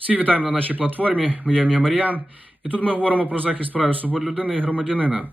Всі вітаємо на нашій платформі. Моє ім'я Мар'ян. І тут ми говоримо про захист прав і свобод людини і громадянина.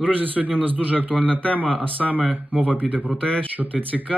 Друзі, сьогодні у нас дуже актуальна тема, а саме мова піде про те, що ТЦК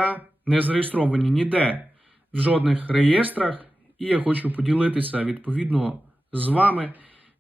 не зареєстровані ніде в жодних реєстрах, і я хочу поділитися відповідно з вами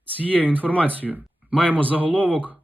цією інформацією. Маємо заголовок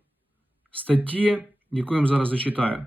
статті, яку я вам зараз зачитаю.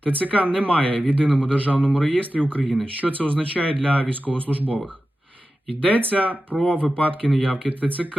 ТЦК немає в єдиному державному реєстрі України. Що це означає для військовослужбових? Йдеться про випадки неявки ТЦК.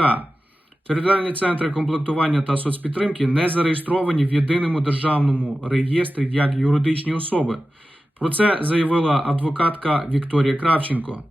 Територіальні центри комплектування та соцпідтримки не зареєстровані в єдиному державному реєстрі як юридичні особи. Про це заявила адвокатка Вікторія Кравченко.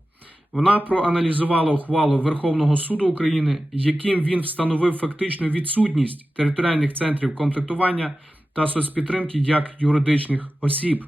Вона проаналізувала ухвалу Верховного суду України, яким він встановив фактичну відсутність територіальних центрів комплектування та соцпідтримки як юридичних осіб.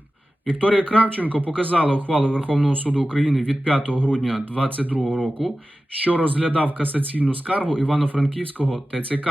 Вікторія Кравченко показала ухвалу Верховного суду України від 5 грудня 2022 року, що розглядав касаційну скаргу Івано-Франківського ТЦК.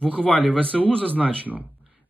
В ухвалі ВСУ зазначено,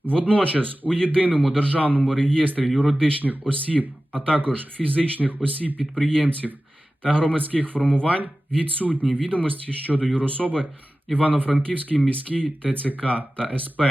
водночас у єдиному державному реєстрі юридичних осіб, а також фізичних осіб підприємців та громадських формувань відсутні відомості щодо юрособи Івано-Франківський міський ТЦК та СП.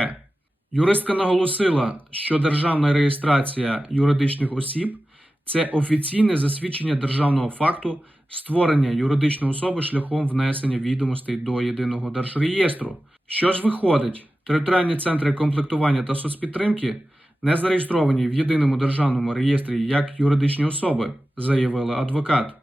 Юристка наголосила, що державна реєстрація юридичних осіб це офіційне засвідчення державного факту створення юридичної особи шляхом внесення відомостей до єдиного держреєстру. Що ж виходить, територіальні центри комплектування та соцпідтримки не зареєстровані в єдиному державному реєстрі як юридичні особи, заявила адвокат.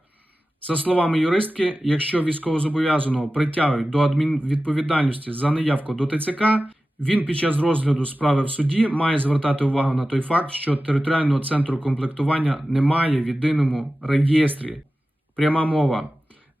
За словами юристки, якщо військовозобов'язаного притягують до адмінвідповідальності за неявку до ТЦК, він під час розгляду справи в суді має звертати увагу на той факт, що територіального центру комплектування немає в єдиному реєстрі. Пряма мова.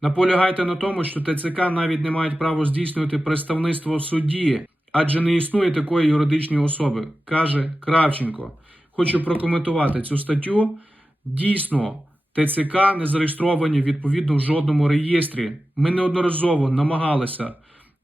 Наполягайте на тому, що ТЦК навіть не мають права здійснювати представництво в суді, адже не існує такої юридичної особи, каже Кравченко. Хочу прокоментувати цю статтю. Дійсно, ТЦК не зареєстровані відповідно в жодному реєстрі. Ми неодноразово намагалися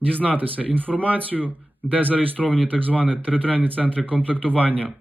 дізнатися інформацію, де зареєстровані так звані територіальні центри комплектування.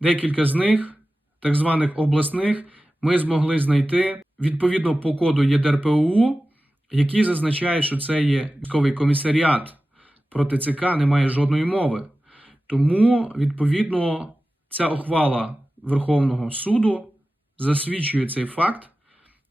Декілька з них, так званих обласних, ми змогли знайти відповідно по коду ЄДРПУ, який зазначає, що це є військовий комісаріат. Про ТЦК немає жодної мови. Тому, відповідно, ця ухвала Верховного суду засвідчує цей факт,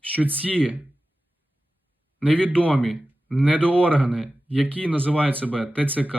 що ці невідомі недооргани, які називають себе ТЦК,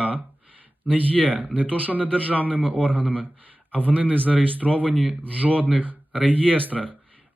не є не то, що не державними органами, а вони не зареєстровані в жодних реєстрах.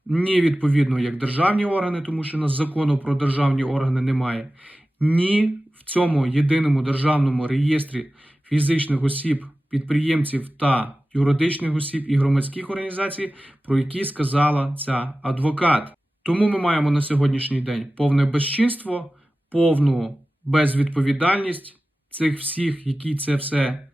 Ні, відповідно, як державні органи, тому що у нас закону про державні органи немає, ні в цьому єдиному державному реєстрі фізичних осіб, підприємців та юридичних осіб і громадських організацій, про які сказала ця адвокат. Тому ми маємо на сьогоднішній день повне безчинство, повну безвідповідальність цих всіх, які це все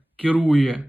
керує.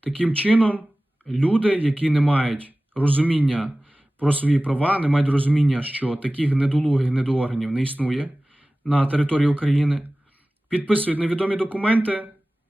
Таким чином, люди, які не мають розуміння про свої права, не мають розуміння, що таких недолугих недоорганів не існує на території України, підписують невідомі документи,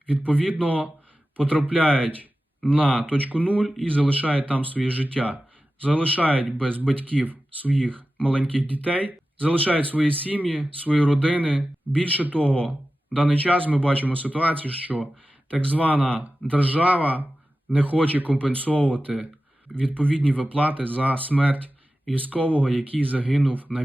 відповідно потрапляють на точку нуль і залишають там своє життя, залишають без батьків своїх маленьких дітей, залишають свої сім'ї, свої родини. Більше того, даний час ми бачимо ситуацію, що так звана держава не хоче компенсовувати відповідні виплати за смерть військового, який загинув на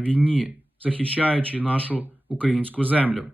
війні, захищаючи нашу українську землю.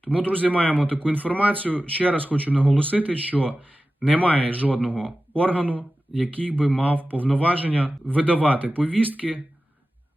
Тому, друзі, маємо таку інформацію. Ще раз хочу наголосити, що немає жодного органу, який би мав повноваження видавати повістки,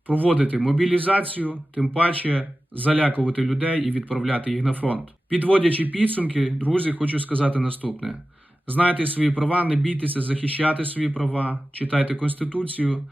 проводити мобілізацію, тим паче залякувати людей і відправляти їх на фронт. Підводячи підсумки, друзі, хочу сказати наступне: знайте свої права, не бійтеся захищати свої права, читайте конституцію.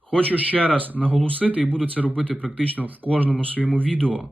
Хочу ще раз наголосити і буду це робити практично в кожному своєму відео.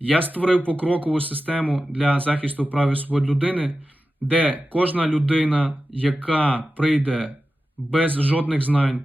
Я створив покрокову систему для захисту прав і свобод людини, де кожна людина, яка прийде без жодних знань,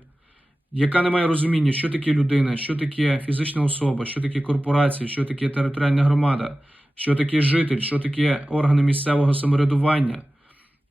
яка не має розуміння, що таке людина, що таке фізична особа, що таке корпорація, що таке територіальна громада, що таке житель, що таке органи місцевого самоврядування,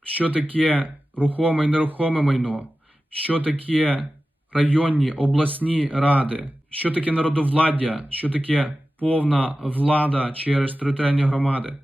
що таке рухоме і нерухоме майно, що таке районні обласні ради, що таке народовладдя, що таке повна влада через територіальні громади.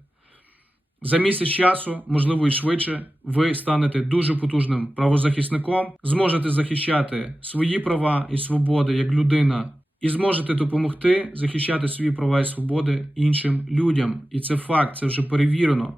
За місяць часу, можливо і швидше, ви станете дуже потужним правозахисником, зможете захищати свої права і свободи як людина, і зможете допомогти захищати свої права і свободи іншим людям. І це факт, це вже перевірено.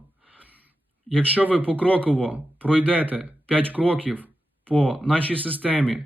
Якщо ви покроково пройдете 5 кроків по нашій системі,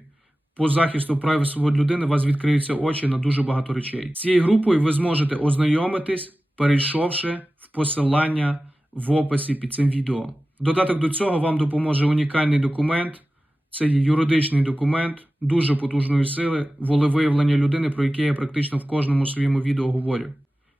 по захисту прав і свобод людини, вас відкриються очі на дуже багато речей. Цією групою ви зможете ознайомитись, перейшовши в посилання в описі під цим відео. Додаток до цього вам допоможе унікальний документ. Це є юридичний документ дуже потужної сили, волевиявлення людини, про яке я практично в кожному своєму відео говорю.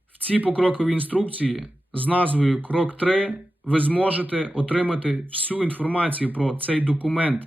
В цій покроковій інструкції з назвою Крок 3 ви зможете отримати всю інформацію про цей документ,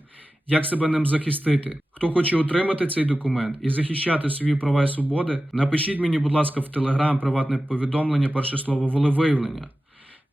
як себе ним захистити. Хто хоче отримати цей документ і захищати свої права і свободи, напишіть мені, будь ласка, в Телеграм приватне повідомлення, перше слово волевиявлення.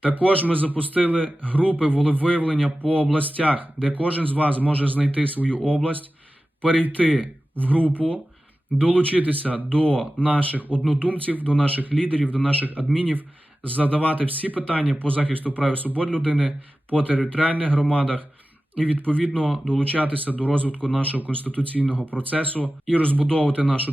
Також ми запустили групи волевиявлення по областях, де кожен з вас може знайти свою область, перейти в групу, долучитися до наших однодумців, до наших лідерів, до наших адмінів, задавати всі питання по захисту прав і свобод людини по територіальних громадах і відповідно долучатися до розвитку нашого конституційного процесу і розбудовувати нашу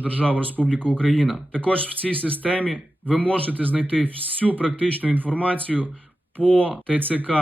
державу Республіку Україна. Також в цій системі ви можете знайти всю практичну інформацію по ТЦК.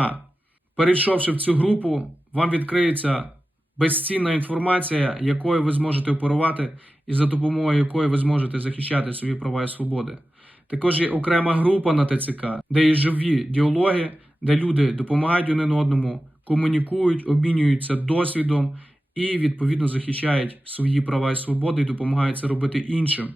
Перейшовши в цю групу, вам відкриється безцінна інформація, якою ви зможете оперувати, і за допомогою якої ви зможете захищати свої права і свободи. Також є окрема група на ТЦК, де є живі діалоги, де люди допомагають один одному, комунікують, обмінюються досвідом і відповідно захищають свої права і свободи і допомагають це робити іншим.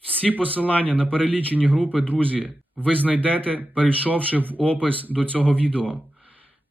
Всі посилання на перелічені групи, друзі, ви знайдете, перейшовши в опис до цього відео.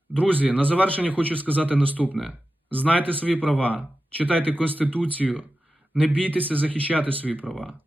Друзі, на завершення хочу сказати наступне: знайте свої права, читайте Конституцію, не бійтеся захищати свої права.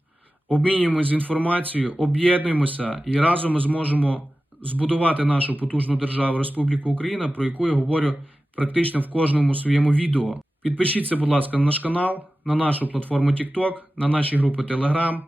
Обмінюємося інформацією, об'єднуємося і разом ми зможемо збудувати нашу потужну державу Республіку Україна, про яку я говорю практично в кожному своєму відео. Підпишіться, будь ласка, на наш канал, на нашу платформу TikTok, на наші групи Telegram,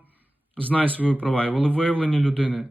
знай свої права і волевиявлення людини,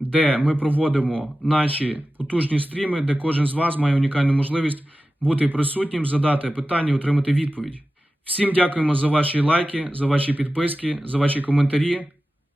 де ми проводимо наші потужні стріми, де кожен з вас має унікальну можливість бути присутнім, задати питання, отримати відповідь. Всім дякуємо за ваші лайки, за ваші підписки, за ваші коментарі.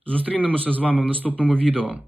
Зустрінемося з вами в наступному відео.